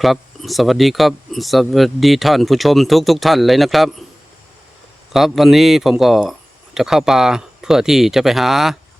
ครับ สวัสดีครับ สวัสดีท่านผู้ชมทุกทุกๆท่านเลยนะครับ ครับวันนี้ผมก็จะเข้าป่าเพื่อที่จะไปหา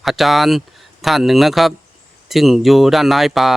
อาจารย์ท่านหนึ่งนะครับ ซึ่งอยู่ด้านในป่า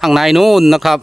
ข้างในนู้นนะครับ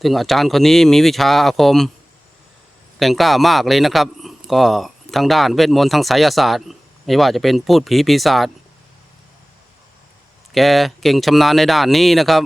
ซึ่งอาจารย์คนนี้มีวิชาอาคมแกร่งกล้ามากเลยนะครับ ก็ทางด้านเวทมนต์ทางไสยศาสตร์ ไม่ว่าจะเป็นพูดผีปีศาจแกเก่งชำนาญในด้านนี้นะครับ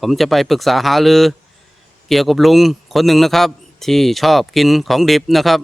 ผมจะไปปรึกษาหารือ เกี่ยวกับลุงคนหนึ่งนะครับ ที่ชอบกินของดิบนะครับ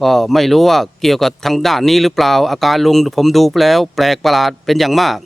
ก็ไม่รู้ว่าเกี่ยวกับทางด้านนี้หรือเปล่าอาการลุงผมดูแล้ว แปลกประหลาดเป็นอย่างมาก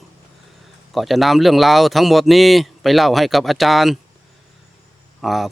ก็จะนำเรื่องราวทั้งหมดนี้ไปเล่าให้กับอาจารย์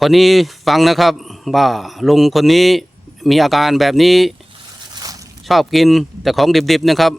คนนี้ฟังนะครับว่าลุงคนนี้มีอาการแบบนี้ชอบกินแต่ของดิบๆนะครับ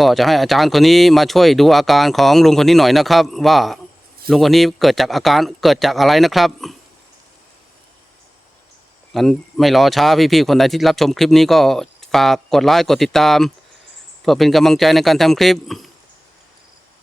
ก็จะให้อาจารย์คนนี้มาช่วยดูอาการของลุงคนนี้หน่อยนะครับ ว่าลุงคนนี้เกิดจากอาการเกิดจากอะไรนะครับงั้นไม่รอช้าพี่ๆคนใดที่รับชมคลิปนี้ก็ฝากกดไลค์กดติดตาม เพื่อเป็นกำลังใจในการทำคลิป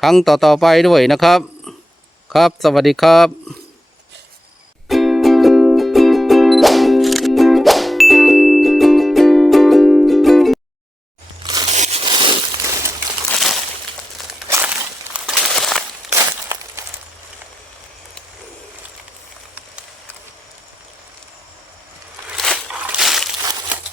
ครั้งต่อๆไปด้วยนะครับ ครับ สวัสดีครับ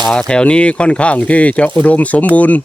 ป่าแถวนี้ค่อนข้างที่จะอุดมสมบูรณ์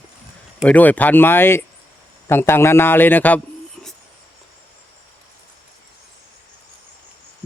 ไปด้วยพันไม้ต่างๆ นานาเลยนะครับ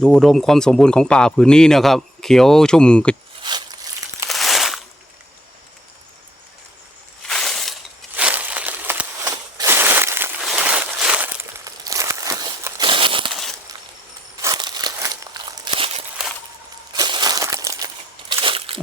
ดูอุดมความสมบูรณ์ของป่าผืนนี้นะครับ เขียวชุ่ม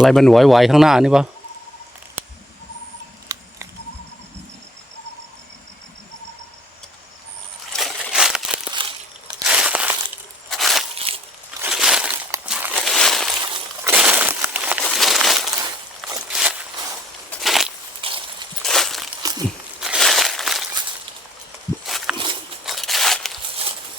อะไรมันไหวๆข้างหน้านี่ปะ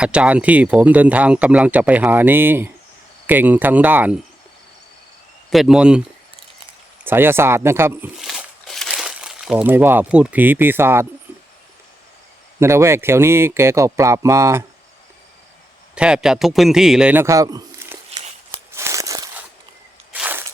อาจารย์ที่ผมเดินทางกำลังจะไปหานี้ เก่งทางด้านเวทมนต์ไสายศาสตร์นะครับ ก็ไม่ว่าพูดผีปีศาจในละแวกแถวนี้แกก็ปราบมา แทบจะทุกพื้นที่เลยนะครับ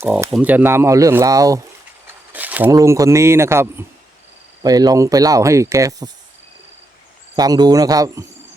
ก็ผมจะนำเอาเรื่องราวของลุงคนนี้นะครับ ไปลองไปเล่าให้แกฟังดูนะครับ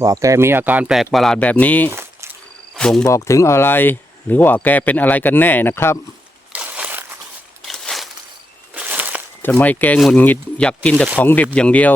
ว่าแกมีอาการแปลกประหลาดแบบนี้บ่งบอกถึงอะไร หรือว่าแกเป็นอะไรกันแน่นะครับทำไมแกหงุดหงิดอยากกินแต่ของดิบอย่างเดียว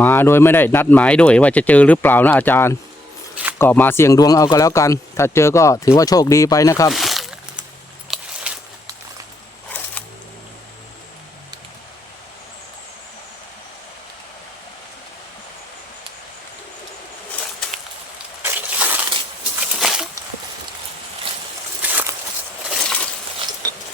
มาโดยไม่ได้นัดหมายด้วยว่าจะเจอหรือเปล่านะอาจารย์ ก็มาเสี่ยงดวงเอาก็แล้วกัน ถ้าเจอก็ถือว่าโชคดีไปนะครับ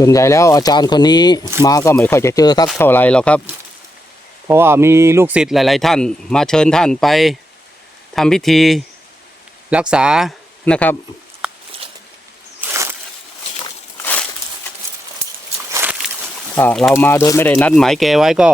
ส่วนใหญ่แล้วอาจารย์คนนี้มาก็ไม่ค่อยจะเจอสักเท่าไหร่หรอกครับ เพราะว่ามีลูกศิษย์หลาย ๆ ท่าน มาเชิญท่านไปทำพิธีรักษานะครับถ้าเรามาโดยไม่ได้นัดหมายแกไว้ก็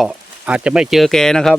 อาจจะไม่เจอแกนะครับ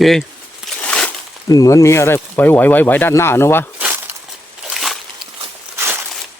เอ๊ะมันเหมือนมีอะไรไหวไหวไหวไหวด้านหน้านะวะ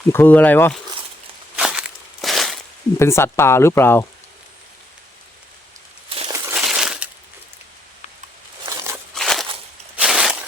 มันคืออะไรวะ เป็นสัตว์ป่าหรือเปล่า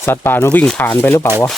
สัตว์ป่ามันวิ่งผ่านไปหรือเปล่าวะ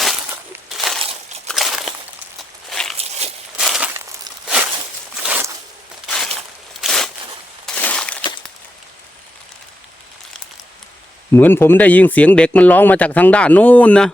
เหมือนผมได้ยินเสียงเด็กมันร้องมาจากทางด้านนู้นนะ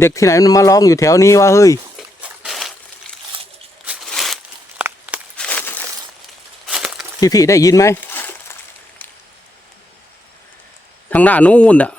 เด็กที่ไหนมันมาร้องอยู่แถวนี้วะเฮ้ย พี่พี่ๆได้ยินไหม ทางด้านนู้นอะ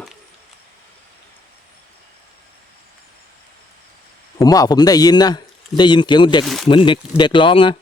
ผมว่าผมได้ยินนะ ได้ยินเสียงเด็กเหมือนเด็กเด็กร้องนะ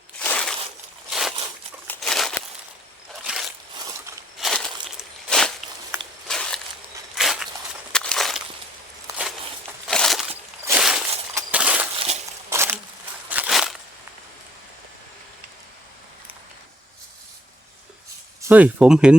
เฮ้ย ผมเห็น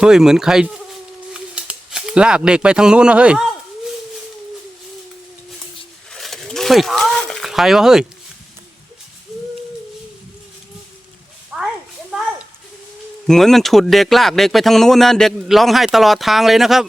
เฮ้ย เหมือนใคร ลากเด็กไปทางนู้นวะเฮ้ย เฮ้ย ใครวะเฮ้ยเอ็มไปเหมือนมันฉุดเด็กลากเด็กไปทางนู้นนะเด็กร้องไห้ตลอดทางเลยนะครับ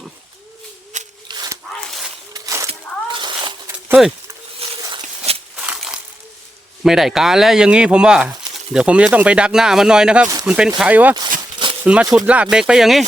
เฮ้ย ไม่ได้การแล้วอย่างนี้ผมว่า เดี๋ยวผมจะต้องไปดักหน้ามันหน่อยนะครับ มันเป็นใครวะมันมาฉุดลากเด็กไปอย่างนี้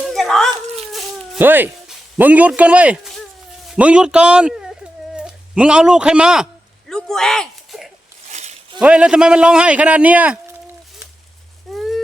มึงจะร้องเฮ้ย มึงหยุดก่อนเว้ย มึงหยุดก่อน มึงเอาลูกใครมา ลูกกูเอง เฮ้ย แล้วทำไมมันร้องไห้ขนาดเนี้ย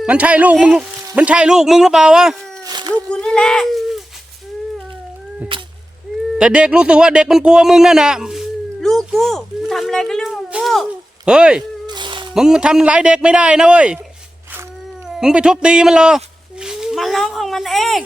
มันใช่ลูกมึง มันใช่ลูกมึงหรือเปล่าวะ ลูกกูนี่แหละ แต่เด็กรู้สึกว่าเด็กมันกลัวมึงนั่นน่ะ ลูกกูมึงทำอะไรก็เรื่องของกูเฮ้ย มึงทำร้ายเด็กไม่ได้นะเว้ย มึงไปทุบตีมันเหรอ มันร้องของมันเอง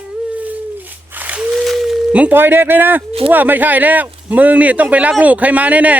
มึงปล่อยเด็กเลยนะ กูว่าไม่ใช่แล้ว มึงนี่ต้องไปรักลูกใครมาแน่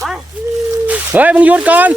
ไปๆ เฮ้ย มึงหยุดก่อน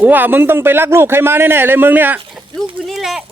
กูว่ามึงต้องไปรักลูกใครมาแน่ๆเลยมึงเนี่ยลูกกูนี่แหละ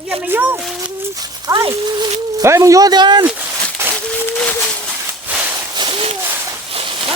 อย่ามายุ่งไปเฮ้ยมึงหยุดก่อนไป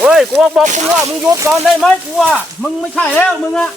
เฮ้ยกูบอกมึงว่ามึงหยุดก่อนได้ไหมกูว่ามึงไม่ใช่แล้วมึงอะ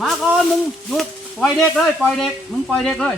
มาก่อนมึงหยุดปล่อยเด็กเลยปล่อยเด็กมึงปล่อยเด็กเลย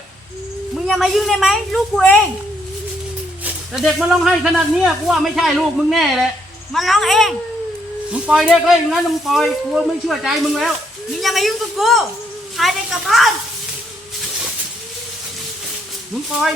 มึงอย่ามายุ่งได้ไหมลูกกูเอง แต่เด็กมันร้องไห้ขนาดเนี้ยกูว่าไม่ใช่ลูกมึงแน่แหละมันร้องเอง มึงปล่อยเด็กเลยอย่างนั้นมึงปล่อยกูไม่เชื่อใจมึงแล้ว มึงอย่ามายุ่งกับกูพาเด็กกลับบ้านมึงปล่อย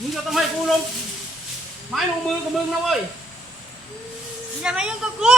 มึงจะต้องให้กูลงไม้ลงมือกับมึงนะเว้ย มึงอย่ามายุ่งกับกู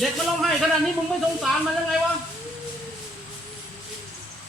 เด็กมันร้องไห้ขนาดนี้มึงไม่สงสารมันแล้วไงวะ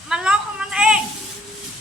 มันร้องของมันเอง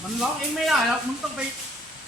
มันร้องเองไม่ได้หรอก มึงต้องไป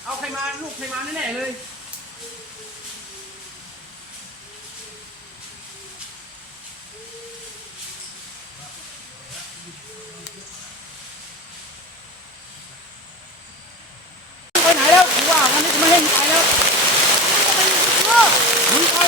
เอาใครมาลูกใครมาแน่ๆเลย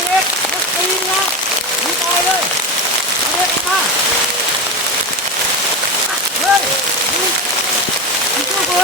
เล็กมัตีนะมีตายเลยมาเล็กมาเฮ้ยมีมีตัวกู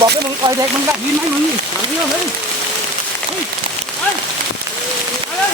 บอกให้มึงปล่อยเด็กมึงได้ยินไหมมึงนี่หลังเนี้ยเฮ้ยเฮ้ยไปไปเลย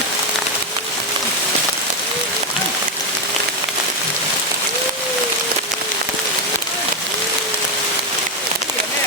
เดี๋ยวแม่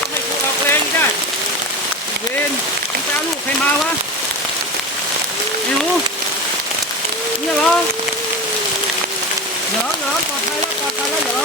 ต้องให้กูออกแรงได้เวนมึงไปเอาลูกใครมาวะไอ้หนูเนี่ยเหรอเหรอเหรอปลอดภัยแล้วปลอดภัยแล้วเหรอ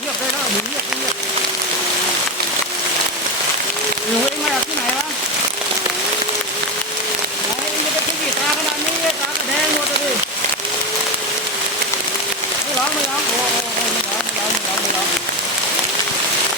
เงียบ ได้แล้วมึงเงียบเงียบหนูเองมาจากที่ไหนวะไหนเองจะไปขี้ตาขนาดนี้ตากระแดงหมดเลยไม่ร้องไม่ร้องโอ้โหไม่ร้องไม่ร้องไม่ร้องไม่ร้อง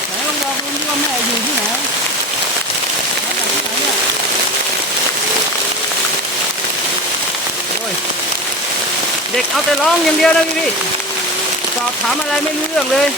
ไหนลองบอกลุงดิว่าแม่อยู่ที่ไหนมาจากที่ไหนเนี่ยโอ้ยเด็กเอาแต่ร้องอย่างเดียวนะพี่พี่สอบถามอะไรไม่รู้เรื่องเลย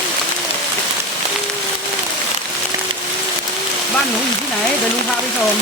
บ้านหนูอยู่ที่ไหนเดี๋ยวลุงพาไปชม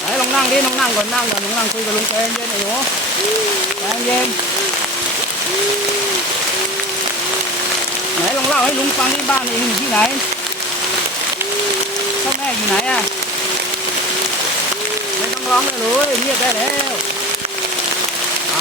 ไหนลองนั่งดิลองนั่งก่อนนั่งก่อนลองนั่งคุยกับลุงใจเย็นๆไอ้หนูใจเย็นไหนลองเล่าให้ลุงฟังที่บ้านเองอยู่ที่ไหนพ่อแม่อยู่ไหนอะไม่ต้องร้องเลยเลยเงียบได้แล้ว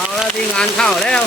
เอาแล้วที่งานเข้าแล้ว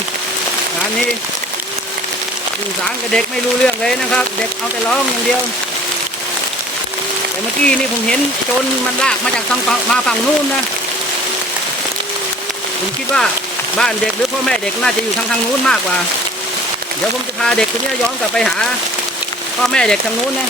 งานนี้สื่อสารกับเด็กไม่รู้เรื่องเลยนะครับ เด็กเอาแต่ร้องอย่างเดียว แต่เมื่อกี้นี่ผมเห็นโจรมันลากมาจากทางมาฝั่งนู้นนะ ผมคิดว่าบ้านเด็กหรือพ่อแม่เด็กน่าจะอยู่ทางทางนู้นมากกว่า เดี๋ยวผมจะพาเด็กคนนี้ย้อนกลับไปหา พ่อแม่เด็กทางนู้นนะ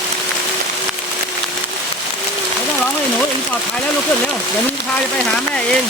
ไม่ต้องร้องเลยหนูเองปลอดภัยแล้วลุกขึ้นเร็วเดี๋ยวลุงพาจะไปหาแม่เอง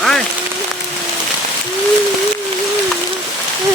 ไป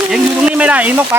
เองอยู่ตรงนี้ไม่ได้เองต้องไป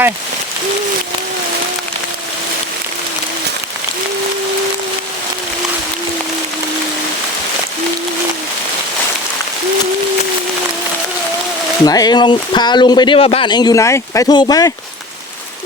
ไหนเองลองพาลุงไปดิว่าบ้านเองอยู่ไหน ไปถูกไหม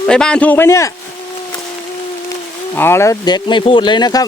ไปบ้านถูกไหมเนี่ยเอาแล้วเด็กไม่พูดเลยนะครับ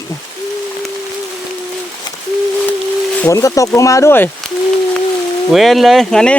ฝนก็ตกลงมาด้วย เวนเลยงั้นนี้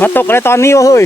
มาตกอะไรตอนนี้วะเฮ้ย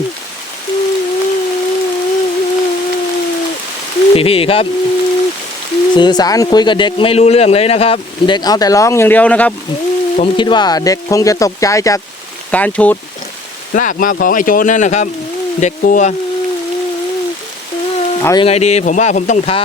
พี่ๆครับ สื่อสารคุยกับเด็กไม่รู้เรื่องเลยนะครับ เด็กเอาแต่ร้องอย่างเดียวนะครับ ผมคิดว่าเด็กคงจะตกใจจากการชูดลากมาของไอ้โจรนั่นนะครับ เด็กกลัว เอายังไงดี ผมว่าผมต้องพา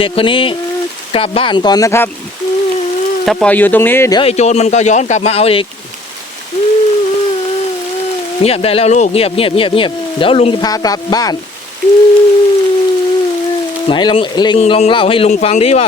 เด็กคนนี้กลับบ้านก่อนนะครับ ถ้าปล่อยอยู่ตรงนี้เดี๋ยวไอ้โจรมันก็ย้อนกลับมาเอาอีก เงียบได้แล้วลูกเงียบเงียบเงียบเงียบเดี๋ยวลุงจะพากลับบ้าน ไหนลองเล็งลองเล่าให้ลุงฟังดิว่า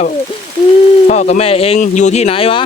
พ่อกับแม่เองอยู่ที่ไหนวะ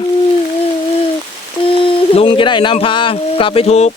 ลุงจะได้นำพากลับไปถูก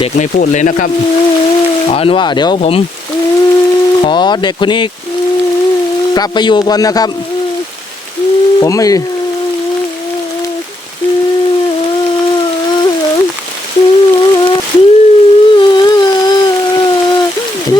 เด็กไม่พูดเลยนะครับเอานว่าเดี๋ยวผม ขอเด็กคนนี้กลับไปอยู่ก่อนนะครับ ผมไม่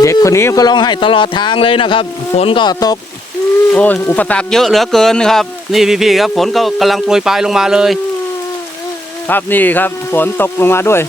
เด็กคนนี้ก็ร้องไห้ตลอดทางเลยนะครับ ฝนก็ตก โอ้ยอุปสรรคเยอะเหลือเกินนะครับ นี่พี่ๆครับ ฝนก็กำลังโปรยปลายลงมาเลย ครับนี่ครับ ฝนตกลงมาด้วย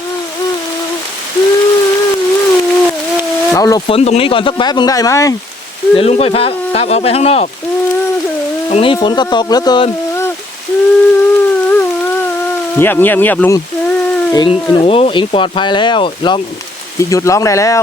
เราหลบฝนตรงนี้ก่อนสักแป๊บนึงได้ไหมเดี๋ยวลุงค่อยพากลับออกไปข้างนอก ตรงนี้ฝนก็ตกเหลือเกิน เงียบเงียบเงียบลุง เองหนูเองปลอดภัยแล้วลองหยุดร้องได้แล้ว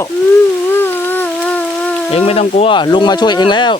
เองไม่ต้องกลัว ลุงมาช่วยเองแล้ว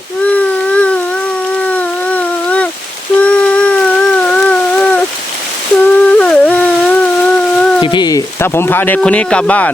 พี่พี่ๆถ้าผมพาเด็กคนนี้กลับบ้าน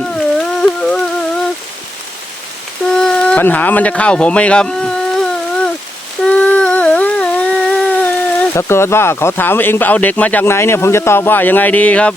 ปัญหามันจะเข้าผมไหมครับ ถ้าเกิดว่าเขาถามว่าเองไปเอาเด็กมาจากไหนเนี่ย ผมจะตอบว่ายังไงดีครับ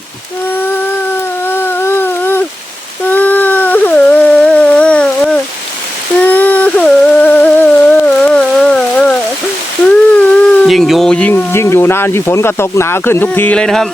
ยิ่งอยู่ยิ่งยิ่งอยู่นานยิ่งฝนก็ตกหนาขึ้นทุกทีเลยนะครับ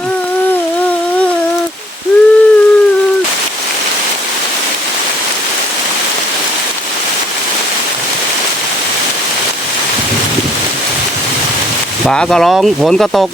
ฟ้าก็ร้องฝนก็ตก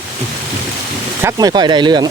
ชักไม่ค่อยได้เรื่อง เ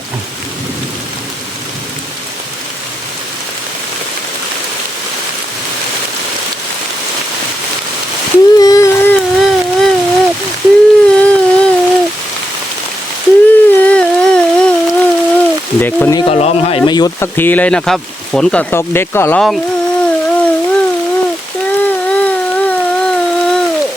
ด็กคนนี้ก็ร้องไห้ไม่หยุดสักทีเลยนะครับ ฝนก็ตกเด็กก็ร้อง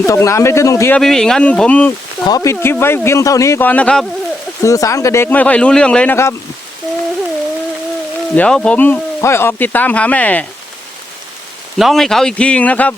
นตกน้ำไม่ขึ้นตรงเทียพี่พี่งั้น ผมขอปิดคลิปไว้เพียงเท่านี้ก่อนนะครับ สื่อสารกับเด็กไม่ค่อยรู้เรื่องเลยนะครับ เดี๋ยวผมค่อยออกติดตามหาแม่ น้องให้เขาอีกทีนะครับ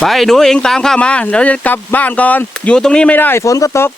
ไปหนูเองตามข้ามา เดี๋ยวจะกลับบ้านก่อน อยู่ตรงนี้ไม่ได้ ฝนก็ตก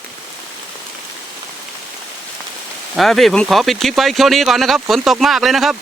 อ่าพี่ผมขอปิดคลิปไว้แค่นี้ก่อนนะครับ ฝนตกมากเลยนะครับ